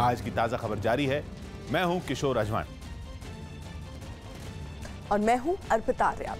आज की ताज़ा खबर जारी है। मैं हूँ किशोर अजवान और मैं हूँ अर्पिता आर्या।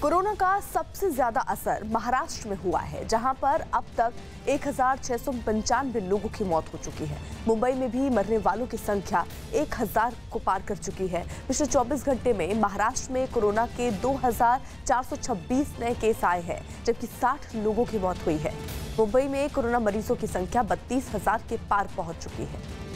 कोरोना का सबसे ज़्यादा असर महाराष्ट्र में हुआ है, जहाँ पर अब तक एक हज़ार छह सौ पंचानवे लोगों की मौत हो चुकी है। मुंबई में भी मरने वालों की संख्या 1000 को पार कर चुकी है। पिछले 24 घंटे में महाराष्ट्र में कोरोना के 2426 नए केस आए हैं, जबकि 60 लोगों की मौत हुई है। मुंबई में कोरोना मरीजों की संख्या बत्तीस हज़ार के पार पहुँच चुकी है।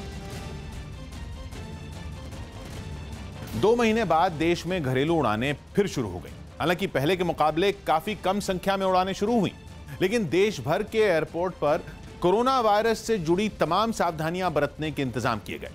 दो महीने बाद देश में घरेलू उड़ानें फिर शुरू हो गई। हालाँकि पहले के मुकाबले काफ़ी कम संख्या में उड़ानें शुरू हुई। लेकिन देश भर के एयरपोर्ट पर कोरोना वायरस से जुड़ी तमाम सावधानियाँ बरतने के इंतज़ाम किए गए।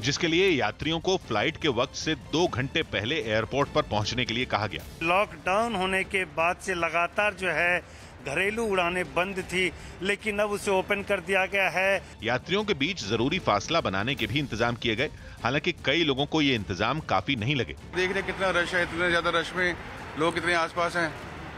जिसके लिए यात्रियों को फ़्लाइट के वक्त से दो घंटे पहले एयरपोर्ट पर पहुँचने के लिए कहा गया। लॉकडाउन होने के बाद से लगातार जो है घरेलू उड़ानें बंद थी लेकिन अब उसे ओपन कर दिया गया है। यात्रियों के बीच ज़रूरी फासला बनाने के भी इंतज़ाम किए गए। हालाँकि कई लोगों को ये इंतज़ाम काफ़ी नहीं लगे। देख रहे कितना रश है इतने ज़्यादा रश में लोग कितने आसपास हैं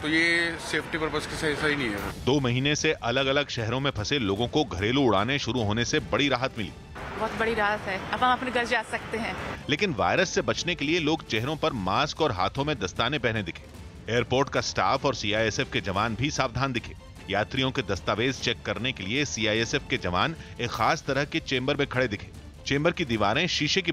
तो ये सेफ्टी पर्पज के सही सही नहीं है। दो महीने से अलग अलग शहरों में फंसे लोगों को घरेलू उड़ानें शुरू होने से बड़ी राहत मिली। बहुत बड़ी राहत है। अब हम अपने घर जा सकते हैं। लेकिन वायरस से बचने के लिए लोग चेहरों पर मास्क और हाथों में दस्ताने पहने दिखे। एयरपोर्ट का स्टाफ और सीआईएसएफ के जवान भी सावधान दिखे। यात्रियों के दस्तावेज़ चेक करने के लिए सीआईएसएफ के जवान एक खास तरह के चेंबर में खड़े दिखे। चेंबर की दीवारें शीशे की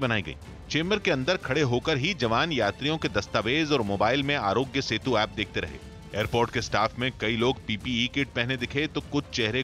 बनाई गई चेंबर के अंदर खड़े होकर ही जवान यात्रियों के दस्तावेज़ और मोबाइल में आरोग्य सेतु ऐप देखते रहे। एयरपोर्ट के स्टाफ में कई लोग पीपीई किट पहने दिखे तो कुछ चेहरे